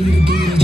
Duro, duro,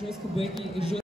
Josco Bueck